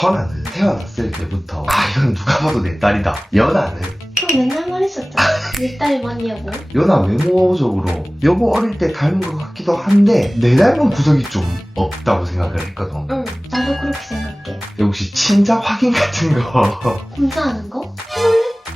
선아는 태어났을 때부터 아 이건 누가 봐도 내 딸이다. 연아는 그럼 맨날 말했었잖아. 내 딸이 맞냐고. 연아 외모적으로 여보 어릴 때 닮은 것 같기도 한데 내 닮은 구석이 좀 없다고 생각을 했거든. 응, 나도 그렇게 생각해. 혹시 친자 확인 같은 거 혼자 하는 거?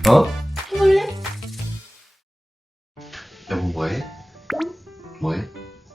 어? 해볼래? 여보 뭐해? 응? 뭐해?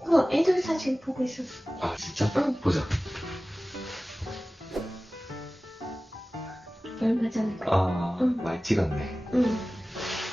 그거 애들 사진 보고 있었어. 아 진짜? 응. 보자. 얼마 전에. 아 응. 많이 찍었네. 응,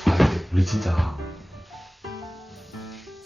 아 근데 우리 진짜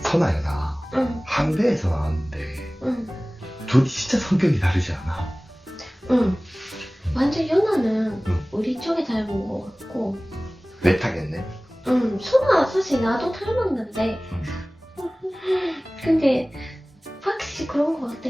선아야 나 응, 한 배에서 나왔는데 응, 둘이 진짜 성격이 다르지 않아? 응. 완전 연아는 응. 우리 쪽에 닮은 거 같고, 내 타겠네. 응, 소나 사실 나도 닮았는데, 근데 확실히 그런 거 같아.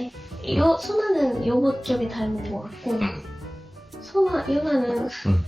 요, 소나는 여보 쪽에 닮은 거 같고, 응. 소나, 연아는 응.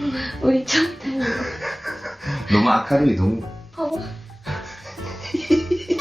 우리 쪽에 닮은 거 너무 아카리 너무 같고,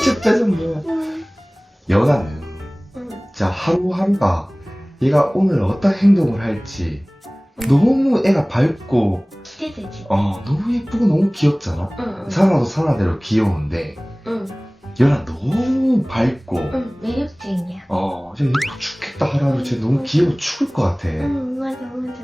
저 표정 뭐야? 응, 연아는 응, 진짜 하루하루가 얘가 오늘 어떤 행동을 할지 너무 애가 밝고 기대되지. 어 너무 예쁘고 너무 귀엽잖아. 응, 선아도 선아대로 귀여운데 응, 연아 너무 밝고 응, 매력적이야. 어 진짜 예뻐 죽겠다 하루하루 진짜 너무 귀여워 죽을 것 같아. 응, 맞아, 맞아.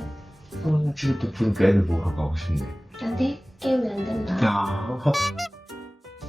어, 지금 또 보니까 애들 보러 가고 싶네. 안 돼? 깨우면 안 된다. 야.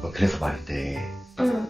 어, 그래서 때, 응,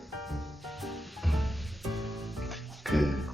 그,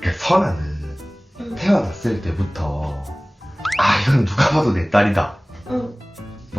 그 선아는 응, 태어났을 때부터, 아, 이건 누가 봐도 내 딸이다.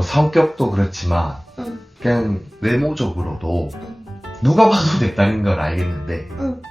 응, 뭐 성격도 그렇지만, 응, 그냥 외모적으로도 응, 누가 봐도 내 딸인 걸 알겠는데, 응,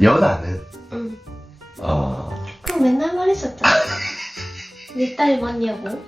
연아는, 응. 어, 그럼 맨날 말했었잖아. 내 딸이 맞냐고.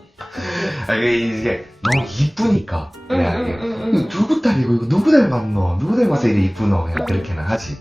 아, 이게, 이게 너무 이쁘니까. 응, 내가 응, 응, 응. 누구 딸이고, 이거 누구 닮았노? 누구 닮아서 이래 이쁘노? 그냥 응. 그렇게는 하지.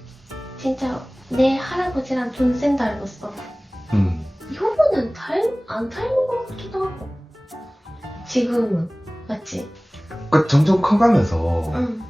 진짜 내 할아버지랑 존쌤 닮았어. 음. 효보는 닮, 안 닮은 것 같기도 하고. 지금은. 맞지? 그 점점 커가면서 응,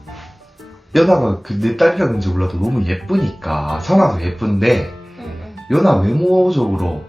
연아가 그 내 딸이라는지 몰라도 너무 예쁘니까 선아도 예쁜데 응, 응, 연아 외모적으로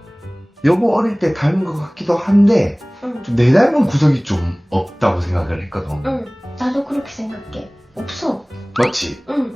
여보 어릴 때 닮은 것 같기도 한데 응. 좀 내 닮은 구석이 좀 없다고 생각을 했거든 응, 나도 그렇게 생각해. 없어. 맞지? 응,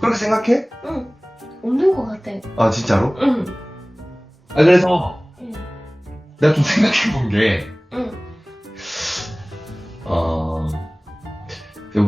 그렇게 생각해? 응. 없는 것 같아. 아 진짜로? 응, 아 그래서 응, 내가 좀 생각해 본 게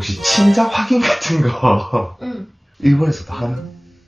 혹시 친자 확인 같은 거 응. 일본에서도 하나?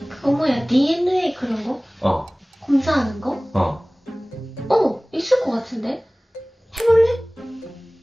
그거 뭐야? DNA 그런 거? 어, 검사하는 거? 어, 어, 있을 것 같은데? 해볼래?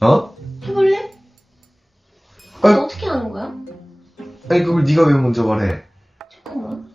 어? 해볼래? 아. 그거 어떻게 하는 거야? 아니 그걸 네가 왜 먼저 말해? 잠깐만.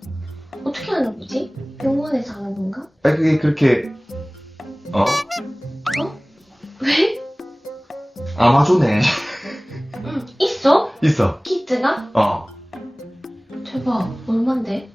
어떻게 하는 거지? 병원에서 하는 건가? 아니 그게 그렇게 어? 왜? 아마존에 응, 있어? 키트가? 어. 대박, 얼만데?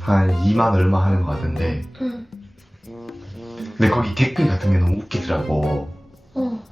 한 2만 얼마 하는 것 같은데. 응, 근데 거기 댓글 같은 게 너무 웃기더라고. 어.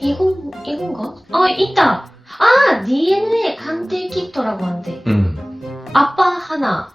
이건, 이건가? 아, 있다! 아, DNA鑑定 키트라고 한대. 응. 아빠 하나,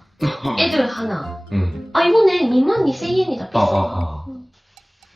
애들 하나. 응. 아, 이거네. 22,000엔이다. 비싸. 어, 어, 어.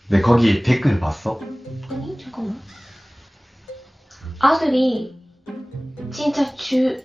근데 거기 댓글 봤어? 아니, 잠깐만. 아들이 진짜 주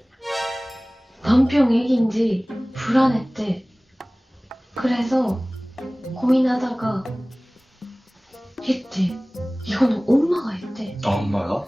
남편 얘기인지 불안했대. 그래서 고민하다가 했대. 이거는 엄마가 했대. 어, 엄마가?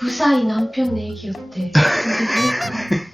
무사히 남편 얘기였대. 근데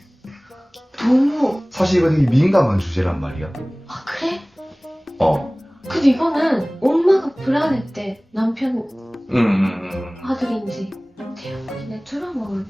너무 사실 이거 되게 민감한 주제란 말이야. 아 그래? 어. 근데 이거는 엄마가 불안했대. 남편 응, 응, 응. 아들인지.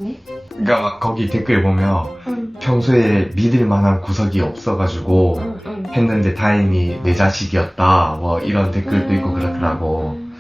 그니까 막 거기 댓글 보면 응, 평소에 믿을 만한 구석이 없어가지고 응, 응. 했는데 다행히 내 자식이었다. 뭐 이런 댓글도 있고 그렇더라고. 음,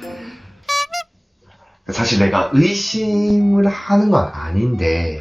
사실 내가 의심을 하는 건 아닌데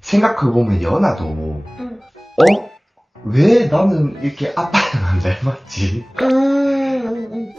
생각해보면 연아도 응. 어? 왜 나는 이렇게 아빠랑 안 닮았지?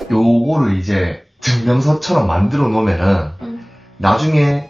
요거를 이제 증명서처럼 만들어 놓으면은 응, 나중에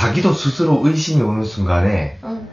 자기도 스스로 의심이 오는 순간에 응.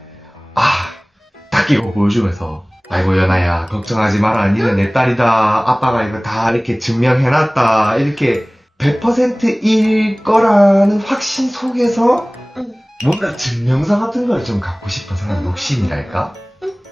딱 이거 보여주면서 아이고 연아야 걱정하지 마라 니는 내 딸이다 아빠가 이거 다 이렇게 증명해놨다 이렇게 100%일 거라는 확신 속에서 응. 뭔가 증명서 같은 걸 좀 갖고 싶은 사람 응. 욕심이랄까?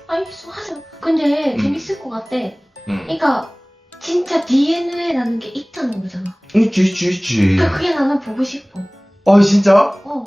알겠어 하자. 근데 음. 재밌을 것 같아. 응. 그러니까 진짜 DNA라는 게 있다는 거잖아. 있지 있지 있지 그러니까 그게 나는 보고 싶어. 어 진짜? 어,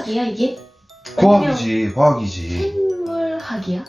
과학이야 이게? 과학이지 과학이지 생물학이야?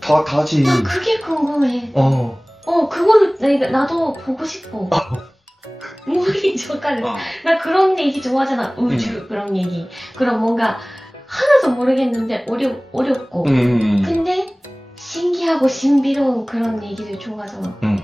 다 다지 나 그게 궁금해. 어 어, 그거를 내가 나도 보고 싶어. 우리 저까지 어. 나 그런 얘기 좋아하잖아. 우주 음. 그런 얘기. 그럼 뭔가 하나도 모르겠는데 어려 어렵고. 음. 근데 신기하고 신비로운 그런 얘기를 좋아하잖아. 음.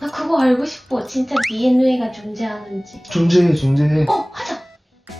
나 그거 알고 싶어. 진짜 DNA가 존재하는지. 존재해 존재해 어, 하자.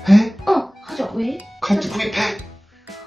해? 어, 하자. 왜? 같이 구입해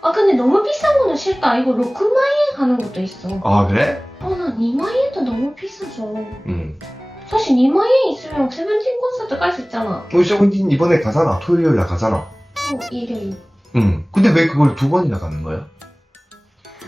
아, 근데 너무 비싼 거는 싫다. 이거 6만엔 하는 것도 있어. 아 그래? 어, 나 2만엔도 너무 비싸서. 응 사실 2만엔 있으면 세븐틴 콘서트 갈 수 있잖아. 우리 세븐틴 이번에 가잖아 토요일 날 가잖아 어, 일요일. 응 근데 왜 그걸 두 번이나 가는 거야?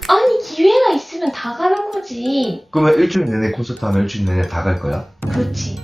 아니, 기회가 있으면 다 가는 거지. 그러면 일주일 내내 콘서트 하면 일주일 내내 다 갈 거야? 그렇지.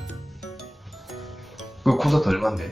그 콘서트 얼만데?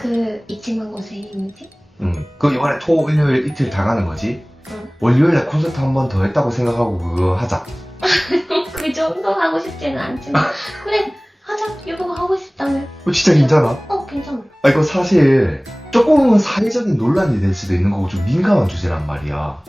그, 잊지만 곳에 있는지? 응. 그 이번에 토, 일요일 이틀 다 가는 거지? 응. 월요일에 콘서트 한 번 더 했다고 생각하고 그거 하자. 그 정도 하고 싶지는 않지만. 그래, 하자. 이거 하고 싶다면. 어, 진짜 괜찮아? 어, 괜찮아. 아, 이거 사실 조금은 사회적인 논란이 될 수도 있는 거고 좀 민감한 주제란 말이야.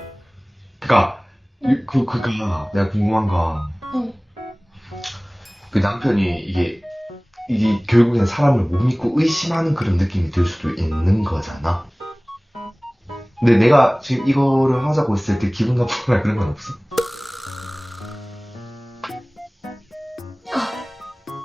그니까, 그, 그, 그가 내가 궁금한 건, 응. 그 남편이 이게, 이게 결국엔 사람을 못 믿고 의심하는 그런 느낌이 들 수도 있는 거잖아. 근데 내가 지금 이거를 하자고 했을 때 기분 나쁘거나 그런 건 없어?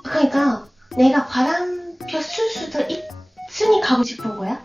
그러니까, 내가 바람 폈을 수도 있으니 가고 싶은 거야?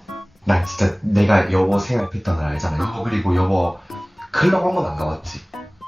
나 진짜 내가 여보 생활 패턴을 알잖아. 여보 그리고 여보 클럽 한 번 안 가봤지.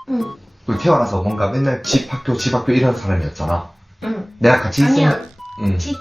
응. 그리고 태어나서 뭔가 맨날 집 학교 집 학교 이런 사람이었잖아. 응. 내가 같이 아니야. 응. 집,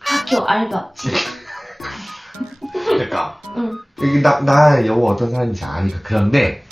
학교, 알바, 집. 그러니까 응. 이게 나, 나 여보 어떤 사람인지 아니까 그런데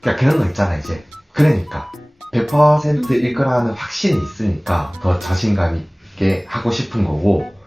그러니까 그런 거 있잖아 이제 그러니까 100%일 거라는 확신이 있으니까 더 자신감 있게 하고 싶은 거고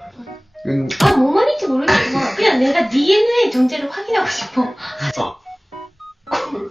음, 아, 뭔 말인지 모르겠지만, 그냥 내가 DNA 존재를 확인하고 싶어. 하자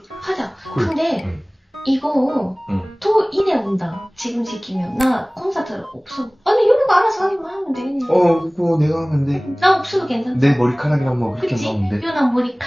하자. 쿨. 근데, 응. 이거, 응. 또 이내 온다. 지금 시키면. 나 콘서트 없어. 아니, 요리가 알아서 하기만 하면 되겠네. 어 그거 내가 하면 돼내 나 없어도 괜찮아. 머리카락이랑 뭐 그렇게 그치? 하면 돼 요나 머리,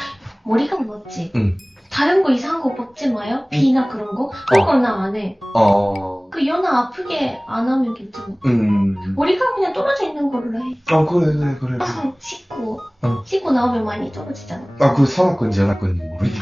머리가 멋지. 응. 다른 거 이상한 거 뽑지 마요. 비나 그런 거. 그런 건나안 해. 어... 그 연아 아프게 안 하면 괜찮아. 음... 머리가 그냥 떨어져 있는 걸로 해. 아 그래 그래 그래 씻고. 어. 씻고 나오면 많이 떨어지잖아. 아그 선악 건지 연락 건지 모르겠어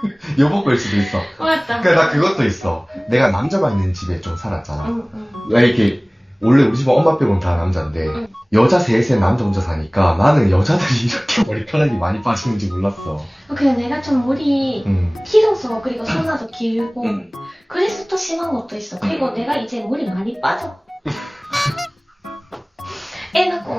여보 걸 수도 있어 맞다. 그러니까 나 그것도 있어 내가 남자만 있는 집에 좀 살았잖아 응, 응. 왜 이렇게 원래 우리 집은 엄마 빼고는 다 남자인데 응. 여자 셋에 남자 혼자 사니까 나는 여자들이 이렇게 머리카락이 많이 빠지는지 몰랐어 그냥 내가 좀 머리 응. 길어서 그리고 손나도 길고 응. 그래서 또 심한 것도 있어. 그리고 내가 이제 머리 많이 빠져. 애 낳고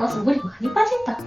나서 머리 많이 빠진다.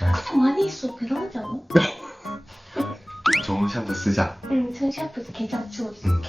그냥 많이 있어. 배려하지 않아? 좋은 샴푸 쓰자 응, 전시아프도 괜찮죠. 응.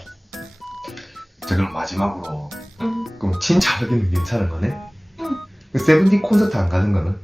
자 그럼 마지막으로 응. 그럼 친자하기는 괜찮은 거네? 응. 그 세븐틴 콘서트 안 가는 거는?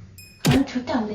난 절대 안